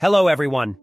Hello, everyone.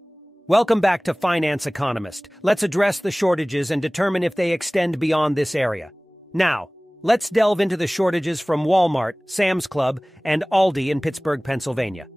Welcome back to Finance Economist. Let's address the shortages and determine if they extend beyond this area. Now, let's delve into the shortages from Walmart, Sam's Club, and Aldi in Pittsburgh, Pennsylvania.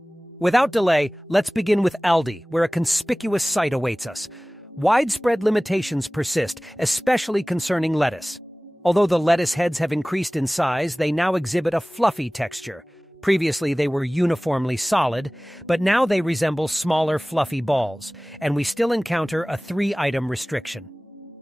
Without delay, let's begin with Aldi, where a conspicuous sight awaits us. Widespread limitations persist, especially concerning lettuce. Although the lettuce heads have increased in size, they now exhibit a fluffy texture. Previously, they were uniformly solid, but now they resemble smaller, fluffy balls, and we still encounter a three item restriction.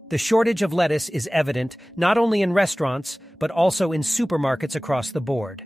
The shortage of lettuce is evident not only in restaurants, but also in supermarkets across the board.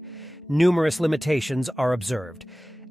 Numerous limitations are observed.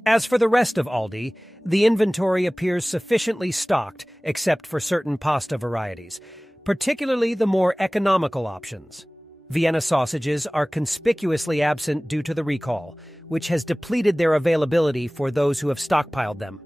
As for the rest of Aldi, the inventory appears sufficiently stocked, except for certain pasta varieties, particularly the more economical options. Vienna sausages are conspicuously absent due to the recall, which has depleted their availability for those who have stockpiled them.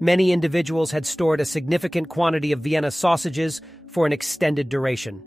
Many individuals had stored a significant quantity of Vienna sausages for an extended duration.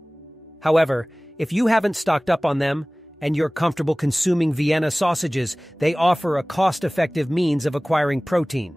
However, if you haven't stocked up on them and you're comfortable consuming Vienna sausages, they offer a cost-effective means of acquiring protein.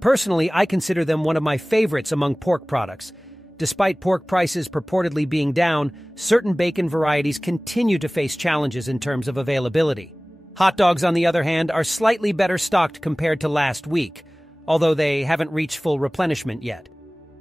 Personally, I consider them one of my favorites among pork products, Despite pork prices purportedly being down, certain bacon varieties continue to face challenges in terms of availability. Hot dogs, on the other hand, are slightly better stocked compared to last week, although they haven't reached full replenishment yet.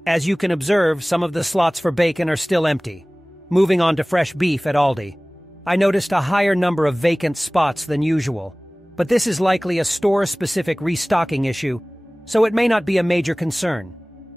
As you can observe, some of the slots for bacon are still empty. Moving on to fresh beef at Aldi. I noticed a higher number of vacant spots than usual, but this is likely a store-specific restocking issue, so it may not be a major concern.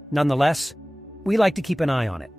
Nonetheless, we like to keep an eye on it.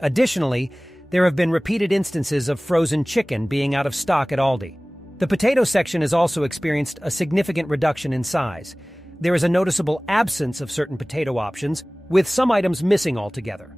Additionally, there have been repeated instances of frozen chicken being out of stock at Aldi. The potato section has also experienced a significant reduction in size. There is a noticeable absence of certain potato options, with some items missing altogether.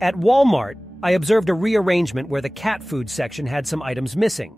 At Walmart, I observed a rearrangement where the cat food section had some items missing.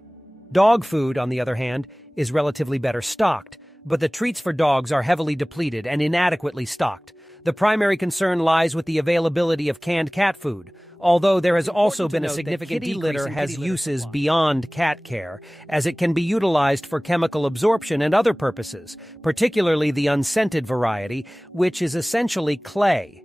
Dog food, on the other hand, is relatively better stocked, but the treats for dogs are heavily depleted and inadequately stocked, the primary concern lies with the availability of canned cat food, although there has also been a significant kitty litter has uses supply. beyond cat care, as it can be utilized for chemical absorption and other purposes, particularly the unscented variety, which is essentially clay.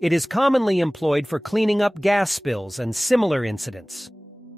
It is commonly employed for cleaning up gas spills and similar incidents.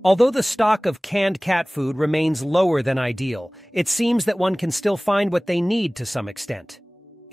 Although the stock of canned cat food remains lower than ideal, it seems that one can still find what they need to some extent.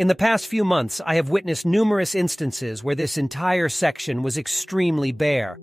In the past few months, I have witnessed numerous instances where this entire section was extremely bare,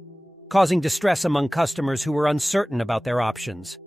causing distress among customers who were uncertain about their options.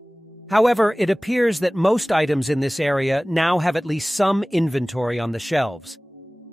However, it appears that most items in this area now have at least some inventory on the shelves,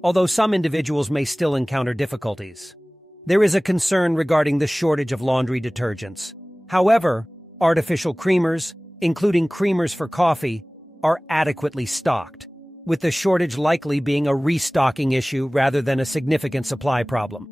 although some individuals may still encounter difficulties. There is a concern regarding the shortage of laundry detergents. However, artificial creamers, including creamers for coffee, are adequately stocked with the shortage likely being a restocking issue rather than a significant supply problem.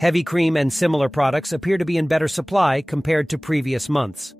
Heavy cream and similar products appear to be in better supply compared to previous months.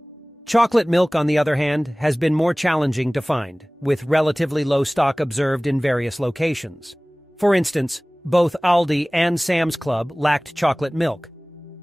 Chocolate milk, on the other hand, has been more challenging to find, with relatively low stock observed in various locations. For instance, both Aldi and Sam's Club lacked chocolate milk.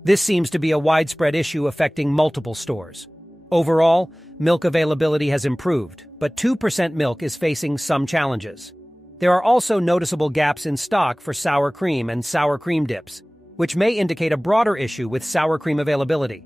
This seems to be a widespread issue affecting multiple stores. Overall, milk availability has improved, but 2% milk is facing some challenges. There are also noticeable gaps in stock for sour cream and sour cream dips, which may indicate a broader issue with sour cream availability.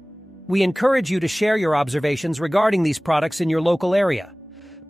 We encourage you to share your observations regarding these products in your local area.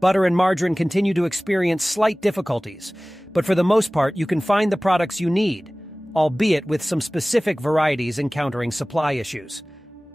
Butter and margarine continue to experience slight difficulties, but for the most part, you can find the products you need, albeit with some specific varieties encountering supply issues.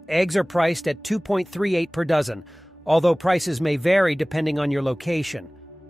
Eggs are priced at 2.38 per dozen, although prices may vary depending on your location.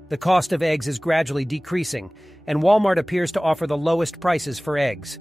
The cost of eggs is gradually decreasing, and Walmart appears to offer the lowest prices for eggs.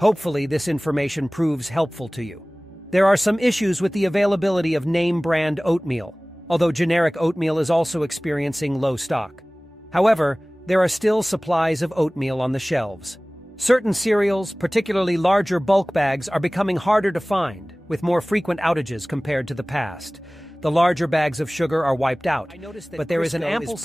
Hopefully, this information proves helpful to you. There are some issues with the availability of name brand oatmeal, although generic oatmeal is also experiencing low stock. However, there are still supplies of oatmeal on the shelves. Certain cereals, particularly larger bulk bags, are becoming harder to find, with more frequent outages compared to the past. The larger bags of sugar are wiped out, but there is an ample is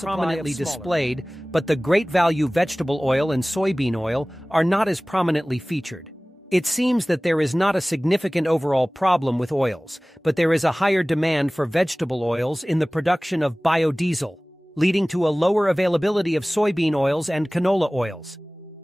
prominently displayed, but the great value vegetable oil and soybean oil are not as prominently featured. It seems that there is not a significant overall problem with oils, but there is a higher demand for vegetable oils in the production of biodiesel, leading to a lower availability of soybean oils and canola oils.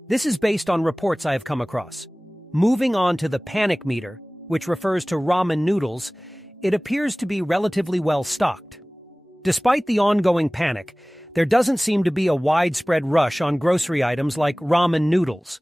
This is based on reports I have come across. Moving on to the panic meter, which refers to ramen noodles, it appears to be relatively well stocked. Despite the ongoing panic, there doesn't seem to be a widespread rush on grocery items like ramen noodles.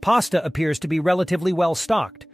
Pasta appears to be relatively well stocked,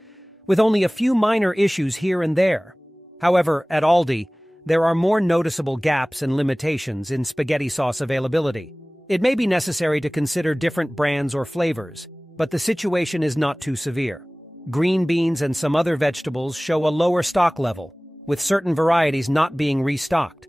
with only a few minor issues here and there. However, at Aldi, there are more noticeable gaps and limitations in spaghetti sauce availability. It may be necessary to consider different brands or flavors, but the situation is not too severe. Green beans and some other vegetables show a lower stock level, with certain varieties not being restocked.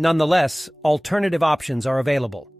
Nonetheless, alternative options are available.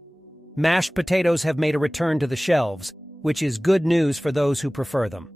Mashed potatoes have made a return to the shelves, which is good news for those who prefer them.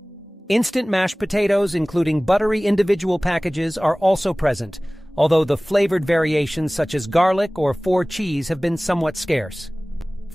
Instant mashed potatoes, including buttery individual packages, are also present, although the flavored variations such as garlic or four cheese have been somewhat scarce.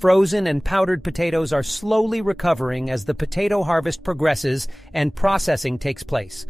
Frozen and powdered potatoes are slowly recovering as the potato harvest progresses and processing takes place.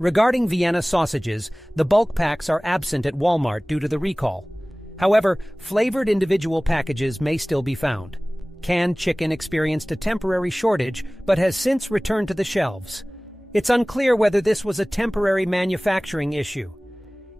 Regarding Vienna sausages, the bulk packs are absent at Walmart due to the recall. However, flavored individual packages may still be found. Canned chicken experienced a temporary shortage, but has since returned to the shelves. It's unclear whether this was a temporary manufacturing issue.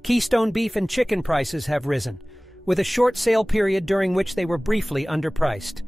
Keystone beef and chicken prices have risen, with a short sale period during which they were briefly underpriced.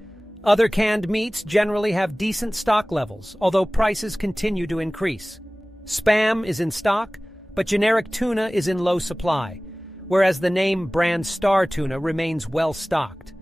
Other canned meats generally have decent stock levels, although prices continue to increase. Spam is in stock, but generic tuna is in low supply, whereas the name brand Star Tuna remains well stocked.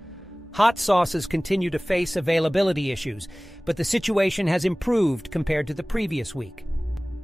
Hot sauces continue to face availability issues, but the situation has improved compared to the previous week.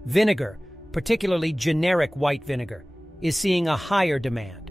Vinegar, particularly generic white vinegar, is seeing a higher demand,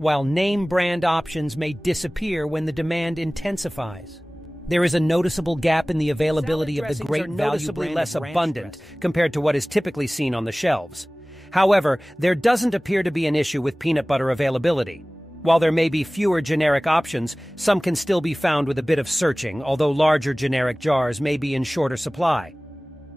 while name brand options may disappear when the demand intensifies. There is a noticeable gap in the availability of the great value brand less abundant compared to what is typically seen on the shelves. However, there doesn't appear to be an issue with peanut butter availability. While there may be fewer generic options, some can still be found with a bit of searching, although larger generic jars may be in shorter supply.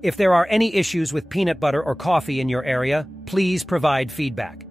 If there are any issues with peanut butter or coffee in your area, please provide feedback.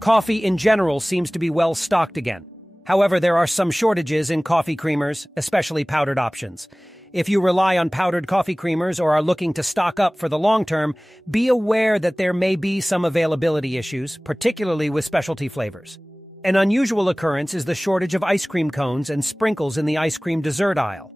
Coffee in general seems to be well stocked again. However, there are some shortages in coffee creamers, especially powdered options. If you rely on powdered coffee creamers or are looking to stock up for the long term, be aware that there may be some availability issues, particularly with specialty flavors. An unusual occurrence is the shortage of ice cream cones and sprinkles in the ice cream dessert aisle.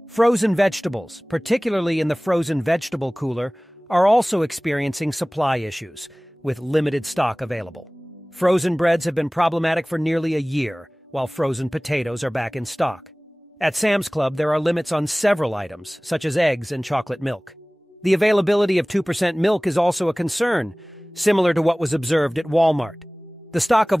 Frozen vegetables, particularly in the frozen vegetable cooler, are also experiencing supply issues, with limited stock available. Frozen breads have been problematic for nearly a year, while frozen potatoes are back in stock. At Sam's Club, there are limits on several items, such as eggs and chocolate milk. The availability of 2% milk is also a concern, similar to what was observed at Walmart. The stock of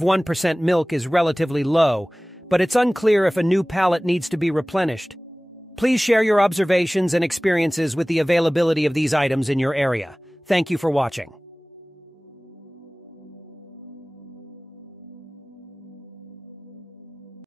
1% milk is relatively low, but it's unclear if a new pallet needs to be replenished. Please share your observations and experiences with the availability of these items in your area. Thank you for watching.